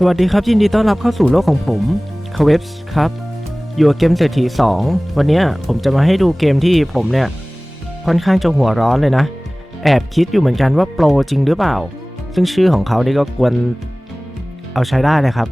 สวัสดีครับ ยินดีต้อนรับเข้าสู่โลกของผมคาเวฟส์ครับอยู่กับเกมเศรษฐี2 วันนี้ผมจะมาให้ดูเกมที่ผมเนี่ยค่อนข้างจะหัวร้อนเลยนะ แอบคิดอยู่เหมือนกันว่าโปรจริงหรือเปล่า ซึ่งชื่อของเขานี่ก็กวนเอาใช้ได้เลยครับ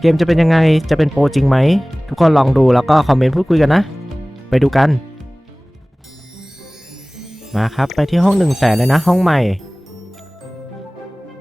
เกมจะเป็นยังไงจะเป็นโปรจริงไหม ทุกคนลองดูแล้วก็คอมเมนต์พูดคุยกันนะ ไปดูกัน มาครับไปที่ห้อง1นึ่งแสนเลยนะห้องใหม่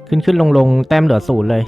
ขึ้นขึ้นลงลงแต้มเหลือศูนย์เลย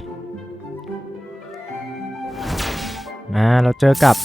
อ่าเราเจอกับ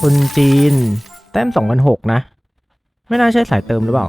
คุณจีน แต้ม2006นะ ไม่น่าใช่สายเติมหรือเปล่า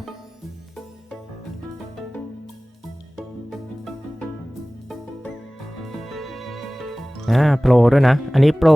อ่าโปรด้วยนะ อันนี้โปร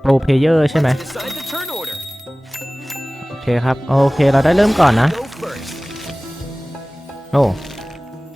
โปรเพลเยอร์ใช่ไหมโอเคครับ โอเคเราได้เริ่มก่อนนะ โอ้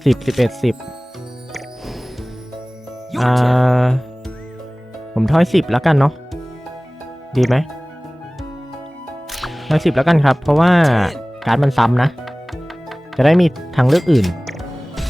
สิบสิบเอ็ดสิบ อ่า turn. ผมทอยสิบแล้วกันเนาะ ดีไหมทอยสิบแล้วกันครับ เพราะว่า Ten. การ์ดมันซ้ำนะ จะได้มีทางเลือกอื่น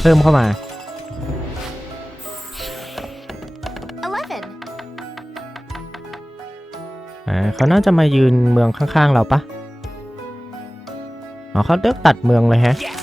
เพิ่มเข้ามา Eleven. อ่าเขาน่าจะมายืนเมืองข้างๆเราปะอ๋อเขาเลือกตัดเมืองเลยแฮะ Yes.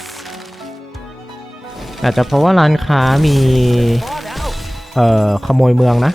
อาจจะเพราะว่าร้านค้ามี Bought out. เอ่อขโมยเมืองนะ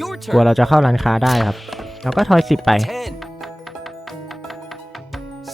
Your กลัว turn. เราจะเข้าร้านค้าได้ครับเราก็ทอยสิบไป Ten.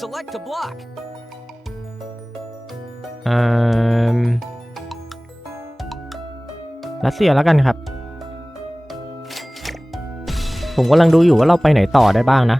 Select a block. เอ่อรัสเซียแล้วกันครับ ผมกำลังดูอยู่ว่าเราไปไหนต่อได้บ้างนะ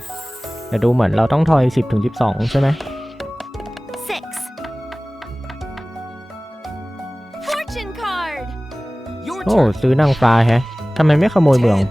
แต่ดูเหมือนเราต้องทอย 10ถึง12 ใช่ไหม โอ้ turn. ซื้อนางฟ้าแฮะทำไมไม่ขโมยเมือง Ten.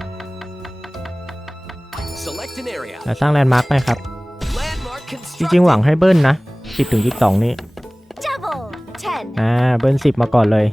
Select an area. แล้วสร้างแลนด์มาร์กไปครับ Landmark จ constructed. ริงๆ หวังให้เบิ้ลนะ 10ถึง12นี่ Double. Ten. อ่า เบิ้ล10 มาก่อนเลย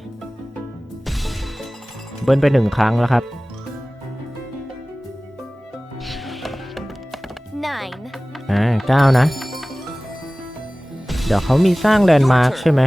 เบิ้ลไปหนึ่งครั้งแล้วครับ Nine. อ่าเก้านะ เดี๋ยวเขามีสร้างแลนด์มาร์กใช่ไหม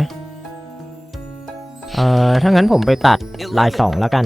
เอ่อถ้างั้นผมไปตัดลายสองแล้วกัน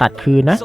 ตัดคืนนะ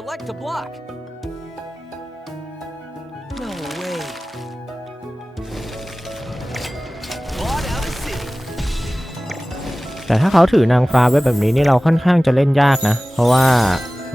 แต่ถ้าเขาถือนางฟ้าไว้แบบนี้นี่เราค่อนข้างจะเล่นยากนะ เพราะว่า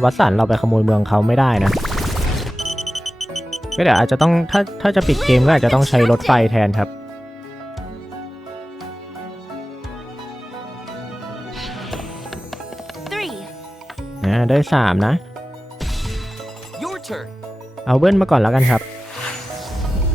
วัดสันเราไปขโมยเมืองเขาไม่ได้นะ ก็เดี๋ยวอาจจะต้องถ้าถ้าจะปิดเกมก็อาจจะต้องใช้รถไฟแทนครับาได้สามนะ Your turn. เอาเบิ้ลมาก่อนแล้วกันครับ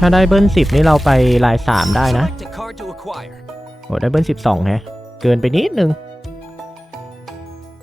ถ้าได้เบิ้ลสิบนี่เราไปลายสามได้นะ Select a card to acquire. โอ้ได้เบิ้ลสิบสองแฮะ เกินไปนิดนึง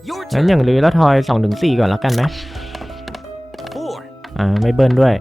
Your งั้น turn. อย่างลือแล้วทอย2-4ถึงก่อนแล้วกันไหม Four. อ่าไม่เบิ้ลด้วย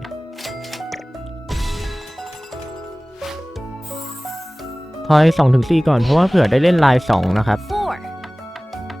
ทอย2-4ถึงก่อนเพราะว่าเผื่อได้เล่นลาย 2 นะครับ Four.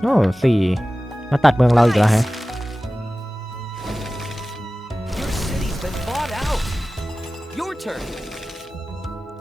โอ้สี่ มาตัดเมืองเราอีกแล้วฮะ Your city's been bought out. Your turn.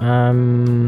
อืม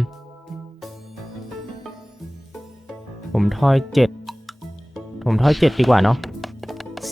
ผมทอยเจ็ดผมทอยเจ็ดดีกว่าเนาะ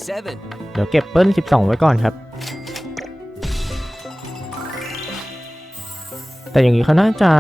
Seven. เดี๋ยวเก็บเบิ้ล12ไว้ก่อนครับ แต่อย่างนี้เขาน่าจะ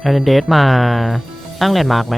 แอนเดสมาตั้งแลนด์มาร์กไหม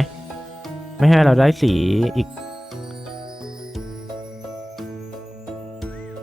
ไม่ให้เราได้สีอีก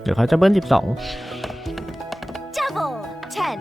เดี๋ยวเขาจะเบิ้ล12 Double. Ten.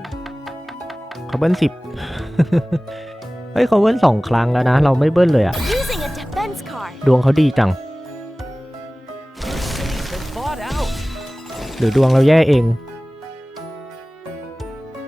เขาเบิ้ล10เฮ้ยเขาเบิ้ลสองครั้งแล้วนะ เราไม่เบิ้ลเลยอะ Using a defense card. ดวงเขาดีจัง City's been bought out. หรือดวงเราแย่เอง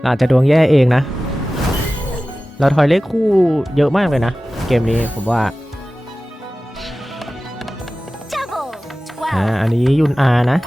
เราอาจจะดวงแย่เองนะ เราทอยเลขคู่เยอะมากเลยนะ เกมนี้ผมว่า Double. อ่า Twelve. อันนี้ยุนอานะ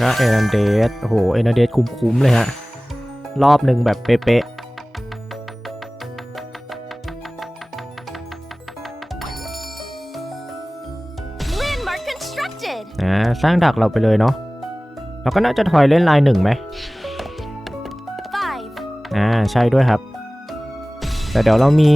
ก็เอเนเดสโอ้โหเอเนเดสคุ้มๆเลยฮะ รอบหนึ่งแบบเป๊ะ Landmark constructed. ๆอ่าสร้างดักเราไปเลยเนาะเราก็น่าจะทอยเล่นลายหนึ่งไหม Five. อ่าใช่ด้วยครับ แต่เดี๋ยวเรามี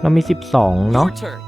เรามี 12 เนาะ Your turn.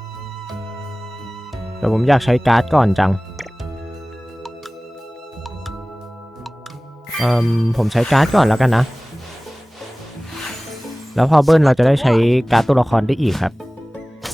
แต่ผมอยากใช้การ์ดก่อนจัง เอ่มผมใช้การ์ดก่อนแล้วกันนะ แล้วพอเบิ้ลเราจะได้ใช้การ์ดตัวละครได้อีกครับ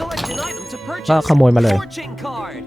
Select an item to purchase. ก็ขโมยมาเลย Fortune card.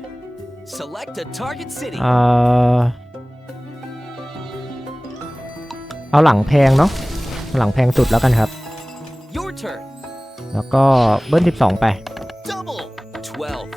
Select a target city. เอ่อเอาหลังแพงเนาะหลังแพงสุดแล้วกันครับ Your turn. แล้วก็เบิ้ล 12 ไป Double. Twelve.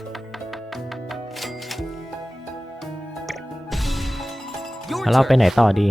Your แล้วเราไป turn. ไหนต่อดี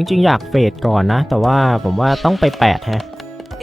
จริง ๆ อยากเฟดก่อนนะ แต่ว่าผมว่าต้องไป8แฮะ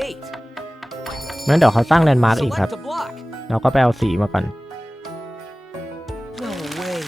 Eight. งั้นเดี๋ยวเขาสร้างแลนด์มาร์กอีกครับ Select a block. เราก็ไปเอาสีมาก่อน No way.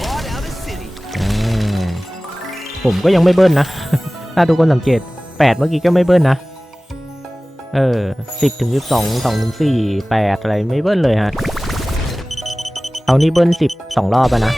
Bought out a city. อ่าผมก็ยังไม่เบิ้ลนะ ถ้าทุกคนสังเกต 8 เมื่อกี้ก็ไม่เบิ้ลนะ เออ10ถึง12 2ถึง4 8อะไรไม่เบิ้ลเลยฮะ เอานี่เบิ้ล10 2รอบอะนะ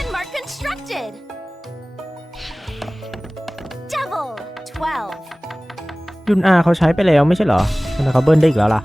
ยุนอาเขาใช้ไปแล้วไม่ใช่เหรอทำไมเขาเบิ้ลได้อีกแล้วล่ะ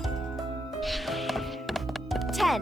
Ten.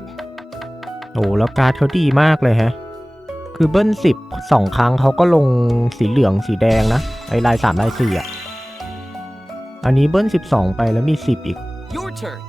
โอ้แล้วการ์ดเขาดีมากเลยฮะ คือเบิ้ลสิบสองครั้งเขาก็ลงสีเหลืองสีแดงนะไอลายสามลายสี่อะ อันนี้เบิ้ลสิบสองไปแล้วมีสิบอีก Your turn.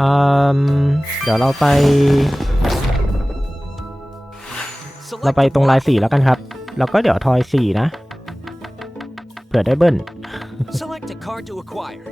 อืมเดี๋ยวเราไป Select เราไป a ตรงลาย block. สี่แล้วกันครับ แล้วก็เดี๋ยวทอยสี่นะ เผื่อได้เบิ้ล Select a card to acquire.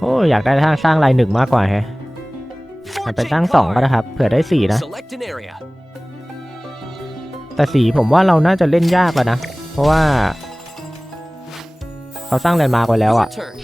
โอ้อยากได้ทางสร้างลายหนึ่งมากกว่าแฮะเอาไป Fortune สร้างสองก็ card. ได้ครับเผื่อได้สี่นะ Select an area. แต่สีผมว่าเราน่าจะเล่นยากแล้วนะ เพราะว่าเขาสร้างแลนด์มาร์กไว้แล้ว Your อะ turn.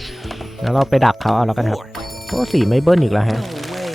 แล้วเราไปดักเขาเอาแล้วกันครับ Four. โอ้สีไม่เบิ้ลอีกแล้ว No ฮะ way.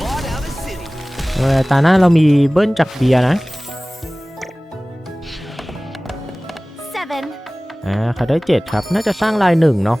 Bought out a city. เออตาหน้าเรามีเบิ้ลจากเบียร์นะ เขาได้เจ็ดครับ น่าจะสร้างลายหนึ่งเนาะ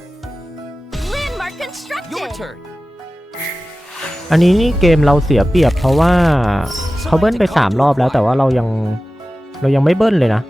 Landmark Your constructed. turn. อันนี้นี่เกมเราเสียเปรียบเพราะว่าเขาเบิ้ลไปสามรอบแล้วแต่ว่าเรายังเรายังไม่เบิ้ลเลยนะ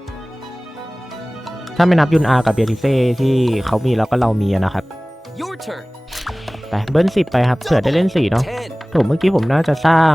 ถ้าไม่นับยุนอากับเบียร์ติเซ่ที่เขามีแล้วก็เรามีอะนะครับ Your turn. ไปเบิ้ลสิบไปครับเผื่อได้เล่นสีเนาะ Ten. ถูกเมื่อกี้ผมน่าจะสร้าง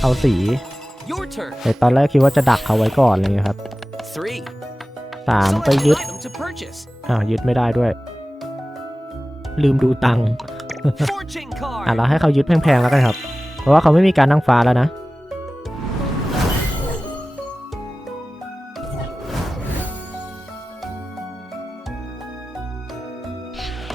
เอาสี Your turn. แต่ตอนแรกคิดว่าจะดักเขาไว้ก่อนอะไรเลยครับ Three. สาม Select ไป an ยึด item to purchase. อ่าวยึดไม่ได้ด้วย ลืมดูตังค์ Fortune อะ card. เราให้เขายึดแพงๆแล้วกันครับ เพราะว่าเขาไม่มีการนั่งฟ้าแล้วนะ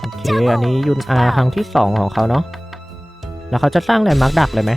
โอเคอันนี้ยุนอาครั้งที่สองของเขาเนาะแล้วเขาจะสร้างแลนด์มาร์กดักเลยไหม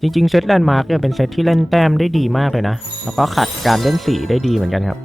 จริงๆเซตแลนด์มาร์กเนี่ยเป็นเซตที่เล่นแต้มได้ดีมากเลยนะ แล้วก็ขัดการเล่นสีได้ดีเหมือนกันครับ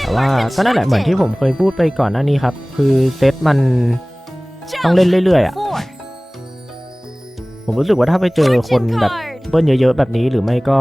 แต่ว่าก็นั่นแหละเหมือนที่ผมเคยพูดไปก่อนหน้านี้ครับ คือเซตมันต้องเล่นเรื่อยๆอะ ผมรู้สึกว่าถ้าไปเจอคนแบบเบิ้ลเยอะๆแบบนี้หรือไม่ก็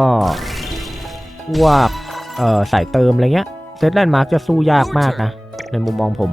พวกเอ่อสายเติมอะไรเงี้ยเซตแลนด์มาร์กจะสู้ยากมากนะ ในมุมมองผม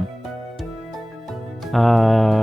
เอ่อ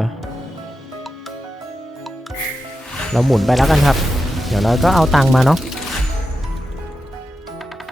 เราหมุนไปแล้วกันครับ เดี๋ยวเราก็เอาตังค์มาเนาะ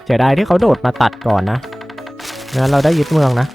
เสียดายที่เขาโดดมาตัดก่อนนะงั้นเราได้ยึดเมืองนะ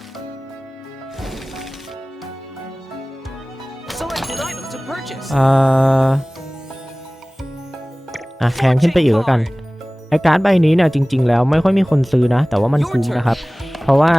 เอ่ออะแพงขึ้นไปอีกแล้วกันไอการ์ดใบนี้เนี่ยจริง ๆ แล้วไม่ค่อยมีคนซื้อนะ แต่ว่ามันคุ้มนะครับ เพราะว่า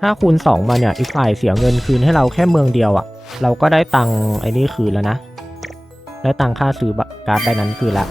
ถ้าคูณ 2 มาเนี่ยอีกฝ่ายเสียเงินคืนให้เราแค่เมืองเดียวอะ่ะ เราก็ได้ตังค์ไอ้นี่คืนแล้วนะ ได้ตังค่าซื้อบัตรการ์ดใบนั้นคืนละ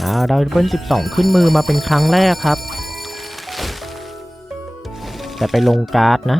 อ่าเราเบิ้ล12 ขึ้นมือมาเป็นครั้งแรกครับ แต่ไปลงการ์ดนะ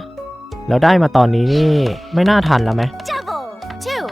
แล้วได้มาตอนนี้นี่ไม่น่าทันแล้วไหม Double. Two.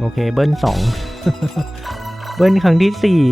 โอเคเบิ้ลสองเบิ้ลครั้งที่สี่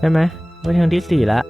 ใช่ไหมเบิ้ลครั้งที่สี่แล้ว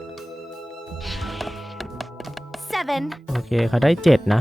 Seven. โอเคเขาได้เจ็ดนะ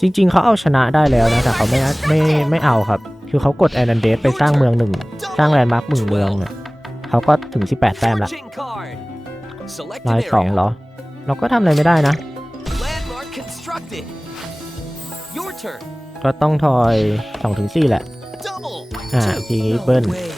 จริง ๆ เขาเอาชนะได้แล้วนะ แต่เขาไม่ไม่ไม่เอาครับ คือเขากดแอนันเดสไปสร้างเมืองหนึ่ง สร้างแลนด์มาร์คหนึ่งเมืองเนี่ยเขาก็ถึง 18 แต้มละ Fortune card. Select ลาย an สอง area. เหรอ เราก็ทำอะไรไม่ได้นะ Landmark constructed. Your turn. ก็ต้องทอย2ถึง4แหละ Double. อ่า Two. ทีนี้ No เบิ้ล way.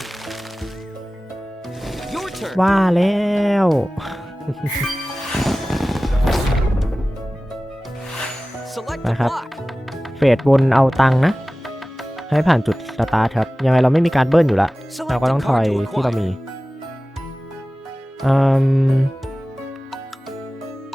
Your turn. ว่าแล้ว Select a Back up. block. เฟดบนเอาตังค์นะ ให้ผ่านจุดสตาร์ทครับ ยังไงเราไม่มีการเบิ้ลอยู่ละ เรา Select ก็ a ต้องทอย card to ที่เรา acquire. มีอืม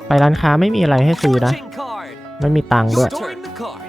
ไปร้านค้าไม่มีอะไรให้ซื้อนะ Fortune card. ไม่มีตังค์ด้วย Storing the card.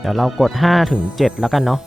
เดี๋ยวเรากด 5 ถึง 7 แล้วกันเนาะ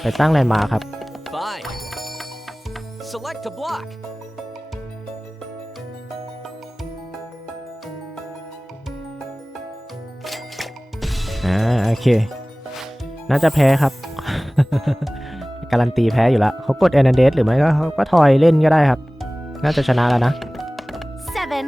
ไปสร้างแลนด์มาร์คครับ อ่าโอเค น่าจะแพ้ครับ การันตีแพ้อยู่แล้วเขากดแอนเดสหรือไม่ก็เขาก็ทอยเล่นก็ได้ครับ น่าจะชนะแล้วนะ seven,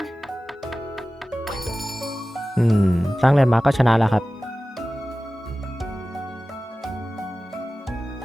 อืม สร้างแลนด์มาร์คก็ชนะแล้วครับ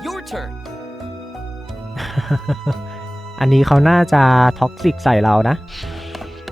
Your turn. อันนี้เขาน่าจะท็อกซิกใส่เรานะ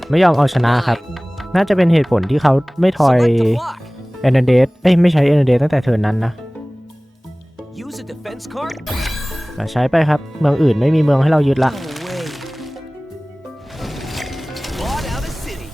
ไม่ยอมเอาชนะครับ น่าจะเป็นเหตุผลที่เขาไม่ทอย อนเดสเอ้ยไม่ใช้แอนเดสตั้งแต่เทิร์นนั้นนะ Use a defense card. แต่ใช้ไปครับ เมืองอื่นไม่มีเมืองให้เรายึดละ No way. Bought out a city.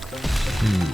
อืม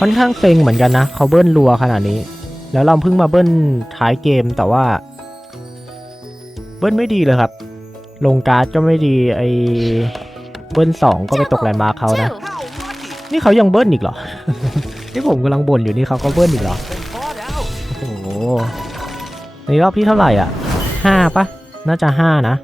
ค่อนข้างเซ็งเหมือนกันนะเขาเบิ้ลรัวขนาดนี้ แล้วเราเพิ่งมาเบิ้ลท้ายเกมแต่ว่า เบิ้ลไม่ดีเลยครับ ลงการ์ดก็ไม่ดีไอเบิ้ลสองก็ไปตกแลนด์มาร์คเขานะ two, How lucky. นี่เขายังเบิ้ลอีกเหรอ ที่ผมกำลังบ่นอยู่นี่เขาก็เบิ้ลอีกเหรอ โอ้โหนี่รอบที่เท่าไหร่อะห้าปะน่าจะห้านะ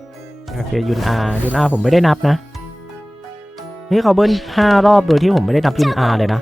โอเคยุนอายุนอาผมไม่ได้นับนะ นี่เขาเบิ้ลห้ารอบโดยที่ผมไม่ได้นับยุนอาเลยนะ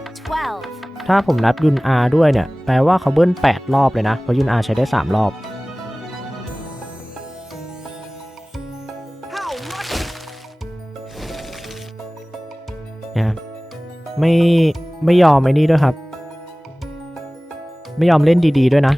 ถ้าผมนับยุนอาด้วยเนี่ย แปลว่าเขาเบิ้ลแปดรอบเลยนะ เพราะยุนอาใช้ได้สามรอบนะครับไม่ ไม่ยอมไอ้นี่ด้วยครับ ไม่ยอมเล่นดีๆด้วยนะ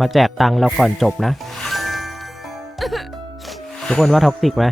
มาแจกตังค์เราก่อนจบนะ ทุกคนว่าท็อกซิกไหม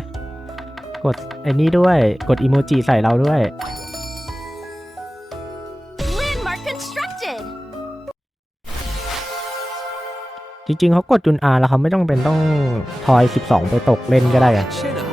กดไอ้นี่ด้วย กดอีโมจิใส่เราด้วย landmark constructed, จริงๆเขากดจุนอาแล้วเขาไม่ต้องเป็นต้องทอย 12 ไปตกเล่นก็ได้อะ Chin up.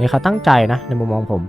นี่เขาตั้งใจนะ ในมุมมองผม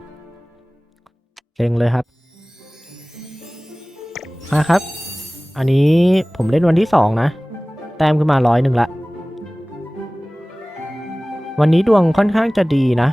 เล็งเลยครับ มาครับ อันนี้ผมเล่นวันที่สองนะ แต้มขึ้นมาร้อยหนึ่งละ วันนี้ดวงค่อนข้างจะดีนะ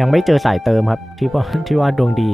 ยังไม่เจอสายเติมครับ ที่ว่าที่ว่าดวงดี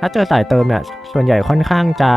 ถ้าเจอสายเติมเนี่ย ส่วนใหญ่ค่อนข้างจะ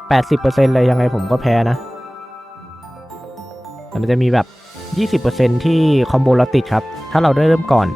80%เลยยังไงผมก็แพ้นะ แต่มันจะมีแบบ 20%ที่คอมโบเราติดครับ ถ้าเราได้เริ่มก่อน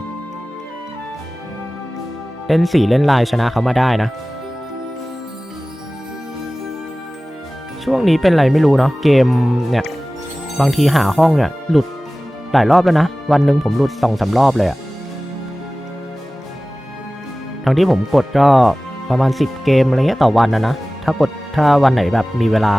เล่นสีเล่นลายชนะเขามาได้นะ ช่วงนี้เป็นไรไม่รู้เนาะเกมเนี่ย บางทีหาห้องเนี่ยหลุดหลายรอบแล้วนะ วันหนึ่งผมหลุดสองสารอบเลยอะทั้งที่ผมกดก็ประมาณ 10 เกมอะไรเงี้ยต่อวันนะนะ ถ้ากดถ้าวันไหนแบบมีเวลา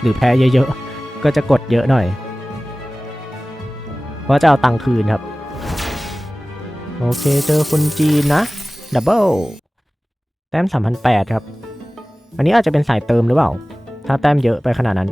หรือแพ้เยอะๆ ก็จะกดเยอะหน่อย เพราะจะเอาตังค์คืนครับ โอเคเจอคนจีนนะ ดับเบิลแต้ม3,008ครับ อันนี้อาจจะเป็นสายเติมหรือเปล่า ถ้าแต้มเยอะไปขนาดนั้น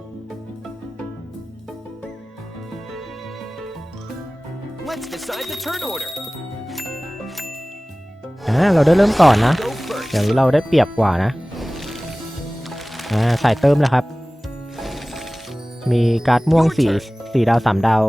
Let's decide the turn order. อ่าเราได้เริ่มก่อนนะ Go first. อย่างนี้เราได้เปรียบกว่านะ อ่าสายเติมแล้วครับ มีการ์ดม่วงสี่สี่ดาวสามดาว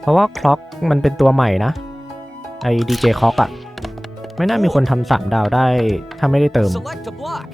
เพราะว่าคล็อกมันเป็นตัวใหม่นะไอ้ดีเจคล็อกอะไม่น่ามีคนทำสามดาวได้ ถ้าไม่ได้เติม Select a block.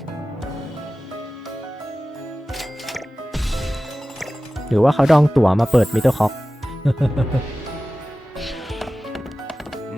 หรือว่าเขาดองตั๋วมาเปิดมิเตอร์คล็อก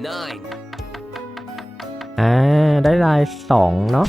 Nine. อ่า ได้ลายสองเนาะ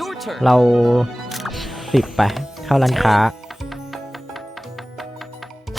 Your turn. เราติดไป เข้าร้านค้า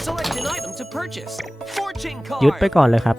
Select an item to purchase. Fortune card. ยึดไปก่อนเลยครับ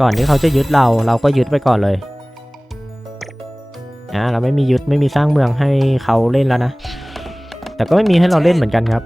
ก่อนที่เขาจะยึดเราเราก็ยึดไปก่อนเลยอ่าเราไม่มียึดไม่มีสร้างเมืองให้เขาเล่นแล้วนะ แต่ก็ไม่มีให้เราเล่นเหมือนกันครับ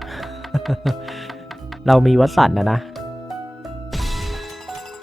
เรามีวัดสันนะนะ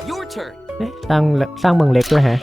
Your turn. เอ๊ะสร้างสร้างเมืองเล็กด้วยแฮะ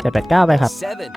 เจ็ดแปดเก้าไปครับ Seven.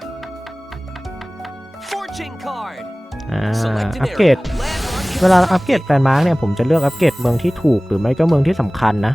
Fortune card. อ่า Select อั an ปเกรด area. Landmark เวลาอัปเกรดแปลนมาร์กเนี่ยผมจะเลือกอัปเกรดเมืองที่ถูกหรือไม่ก็เมืองที่สำคัญนะ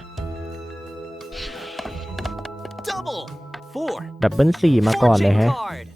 ดับเบิลสี่มาก่อนเลย Fortune ฮะ card.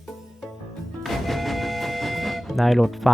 ได้รถไฟ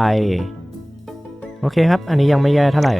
โอเคครับ อันนี้ยังไม่แย่เท่าไหร่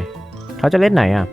เขาจะเล่นไหนอะ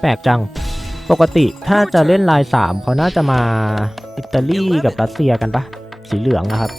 แปลกจัง ปกติถ้าจะเล่นลายสามเขาน่าจะมาอิตาลีกับรัสเซียกันปะสีเหลืองนะครับ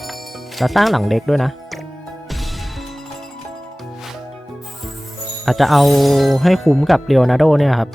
แล้วสร้างหลังเล็กด้วยนะ อาจจะเอาให้คุ้มกับเ e ี o นาโดเนี่ยครับ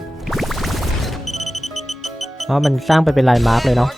เพราะมันสร้างไปเป็นลายมาร์กเลยเนาะ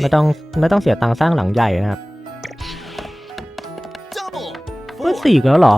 ไม่ต้องไม่ต้องเสียตังค์สร้างหลังใหญ่นะครับเบิ้ลสี่แล้วเหรอ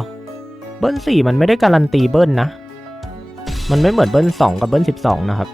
เบิ้ลสี่มันไม่ได้การันตีเบิ้ลนะ มันไม่เหมือนเบิ้ลสองกับเบิ้ลสิบสองนะครับ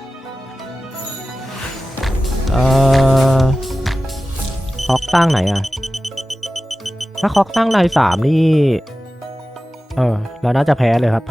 เอ่อคอกสร้างไหนอะถ้าคอกสร้างลายสามนี่ เออ เราน่าจะแพ้เลยครับ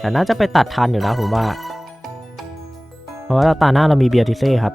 แต่น่าจะไปตัดทันอยู่นะผมว่า เพราะว่าตาหน้าเรามีเบียร์ติเซ่ครับ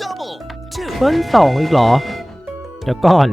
Double. Two. เบิ้ลสองอีกเหรอ เดี๋ยวก่อน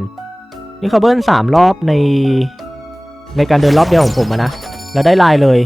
นี่เขาเบิ้ลสามรอบใน ในการเดินรอบเดียวของผมอะนะ แล้วได้ลายเลย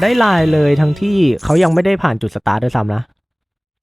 ได้ลายเลยทั้งที่เขายังไม่ได้ผ่านจุดสตาร์ทด้วยซ้ำนะ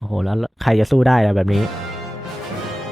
โอ้โห แล้วใครจะสู้ได้ล่ะแบบนี้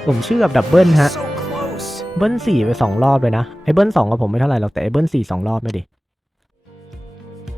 ผมเชื่อกับดับเบิลฮะ เบิ้ลสี่ไปสองรอบเลยนะ ไอ้เบิ้ลสองกับผมไม่เท่าไหร่หรอกแต่ไอ้เบิ้ลสี่สองรอบไม่ดิ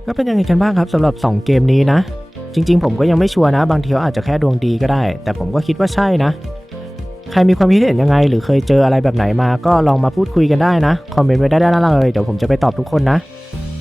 ก็เป็นยังไงกันบ้างครับสำหรับ 2 เกมนี้นะ จริง ๆ ผมก็ยังไม่ชัวร์นะ บางทีอาจจะแค่ดวงดีก็ได้ แต่ผมก็คิดว่าใช่นะ ใครมีความคิดเห็นยังไง หรือเคยเจออะไรแบบไหนมา ก็ลองมาพูดคุยกันได้นะ คอมเมนต์ไว้ได้ด้านล่างเลย เดี๋ยวผมจะไปตอบทุกคนนะ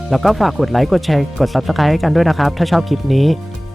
แล้วก็ฝากกดไลค์ กดแชร์ กด Subscribe ให้กันด้วยนะครับ ถ้าชอบคลิปนี้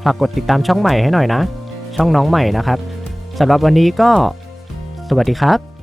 ฝากกดติดตามช่องใหม่ให้หน่อยนะ ช่องน้องใหม่นะครับสำหรับวันนี้ก็สวัสดีครับ